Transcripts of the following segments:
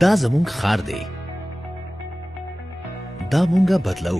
دا زمونږ خار دی دا مونږه بدلو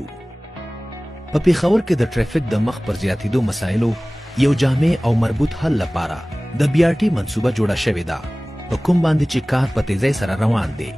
په پیښور کې د ټریفیک د مخ پر زیاتیدو مسایلو یو جامع او مربوط حل لپاره د بي ار ټي منصوبه جوړه شوې ده په کوم باندې چې کار په تیزۍ سره روان دی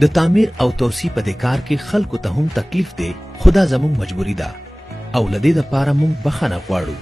د تعمیر او توسعه په دې کار کې خلکو ته هم تکلیف دی خو دا زموږ مجبوري ده او له دې لپاره موږ بخښنه غواړو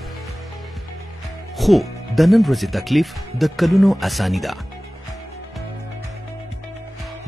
خو د نن ورځې تکلیف د کلونو اساني ده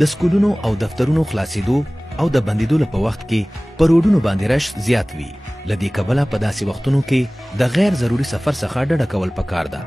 د سکولونو او دفترونو خلاصېدو او د بندیدو په وخت کې په روډونو باندې رش زیات وي لدې کبله په داسې وختونو کې د غیر ضروري سفر څخه ډډه کول پکار ده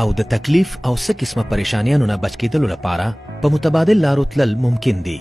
او د تکلیف او څه قسمه پریشانیانو نه بچ کېدلو لپاره په متبادل لارو تلل ممکن دي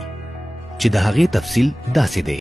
چې د هغې تفصیل داسې دی.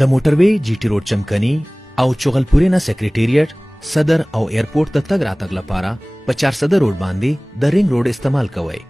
د موټروې، جي ټي روډ چمکني او چغلپورې نه سیکرټریټ، صدر او ایرپورټ د تګ راتګ لپاره په چارسده روډ باندې د رینګ روډ استعمال کوئ.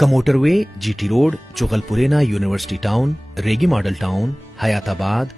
که موټروې جی ټی روډ چغلپورې نه یونیورسټي ټاون ریګي ماډل ټاون حیات آباد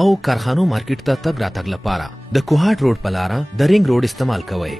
او کارخانو مارکیټ ته تګ راتګ لپاره د کوهاټ روډ په لاره د رینګ روډ استعمال کوئ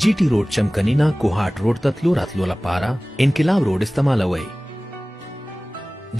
جی ټی روډ چمکني نه کوهاټ روډ ته تلو راتلو لپاره انقلاب روډ استعمالوئ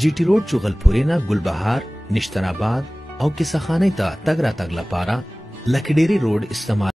جی ټی روډ چغلپورې نه ګلبهار نشتر آباد او کیسه خانه ته تګ راتګ لپاره لکډيري روډ استعمال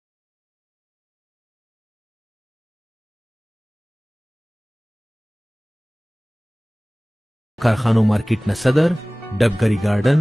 کارخانو مارکیټ نه صدر ډبګری ګارډن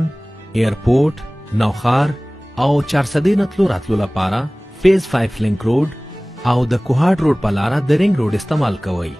ایرپورټ نوخار او چارسدې نه تلو راتلو لپاره فیز 5 لینک روډ او د کوهاټ روډ په لار د رنګ روډ استعمال کوي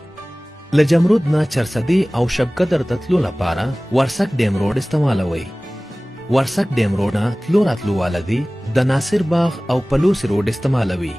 لجمرود نه چرسدې او شبکدر ته تلو لپاره ورسک ډیم روډ استعمالوي ورسک ډیم روډ نه تلو راتلو والدي د ناصر باغ او پلوسی روډ استعمالوي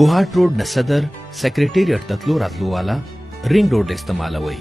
کوهاټ روډ نه صدر سیکریټریټ ته تلو راتلو والا رینګ روډ استعمالوي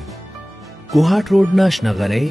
کوهاټ روډ نه شنغرۍ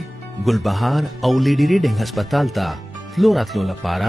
ګلبهار او لیډي ریډینګ هسپتال ته تلو راتلو لپاره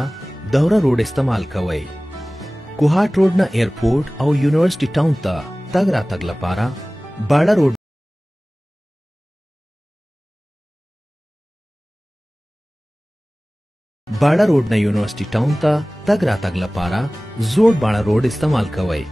دوره روډ استعمال کوئ کوهاټ روډ نه ایرپورټ او یونیورسټي ټاون ته تګ راتګ لپاره باړه روډ باړه روډ نه یونیورسټي ټاون ته تګ راتګ لپاره زوړ باړه روډ استعمال کوئ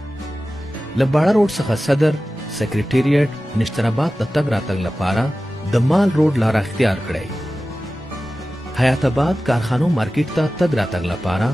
له باړه روډ څخه صدر سکرټریټ نشترآباد ته تګ راتګ لپاره د مال روډ لار اختیار کړئ حیات آباد کارخانو مارکیټ ته تګ راتګ لپاره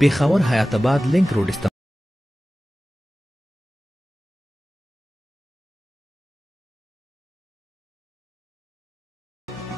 پیښور حیات آباد لینک روډ استعمال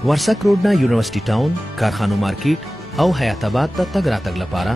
ورسک روډ نه یونیورسټي ټاون، کارخانو مارکیټ او حیات اباد ته تګ راتګ لپاره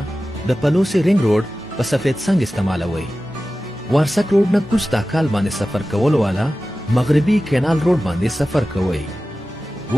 د پلوسې رینګ روډ په سفید سنګ استعمالوئ. وارسک روډ نه کوز تاکال باندې سفر کولو والا مغربي کینال روډ باندې سفر کوئ.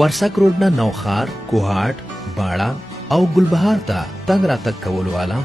ورسک روډ نه نوښار، کوهاټ، باړه او ګلبهار ته تګ راتګ کولو والا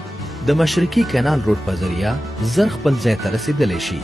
د مشرقي کینال روډ په ذریعه زر خپل ځای ته رسیدلی شي.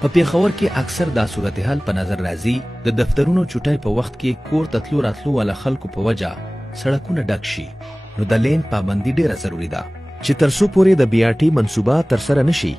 په پیښور کې اکثر دا صورتحال په نظر راځي د دفترونو چټای په وخت کې کور ته تلو راتلو والا خلکو په وجه سړکونه ډک شي نو د لین پابندي ډیره ضروري ده چې تر څو پورې د بي آر ټي منصوبه تر سره نشي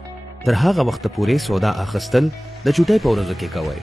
تر هغه وخت پورې سودا اخستل د چټای په ورځو کې کوي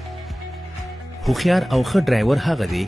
هوښیار او ښه ډرایور هغه دی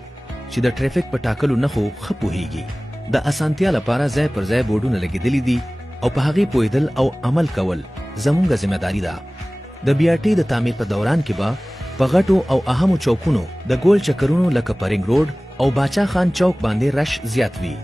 چې د ټریفک په ټاکلو نښو ښه پوهیږي د اسانتیا لپاره ځای پر ځای بورډونه لګیدلي دي او په هغې پوهیدل او عمل کول زمونږ ذمه داري ده د بي آر ټي د تعمیر په دوران کې به په غټو او اهمو چوکونو د ګول چکرونو لکه په رنګ روډ او باچا خان چوک باندې رش زیات وي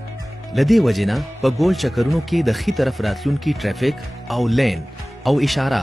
لدې وجې نه په ګول چکرونو کې د خي طرف راتلونکي ټریفک او لین او اشاره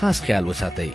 خاص خیال وساتئ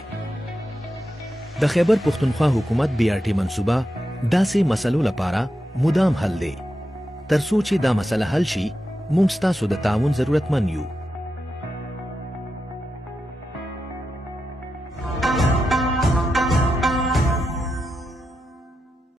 د خیبر پښتونخوا حکومت بي ار ټي منصوبه داسې مسلو لپاره مدام حل دی. تر څو چې دا مسله حل شي موږ ستاسو د تعاون ضرورتمن یو.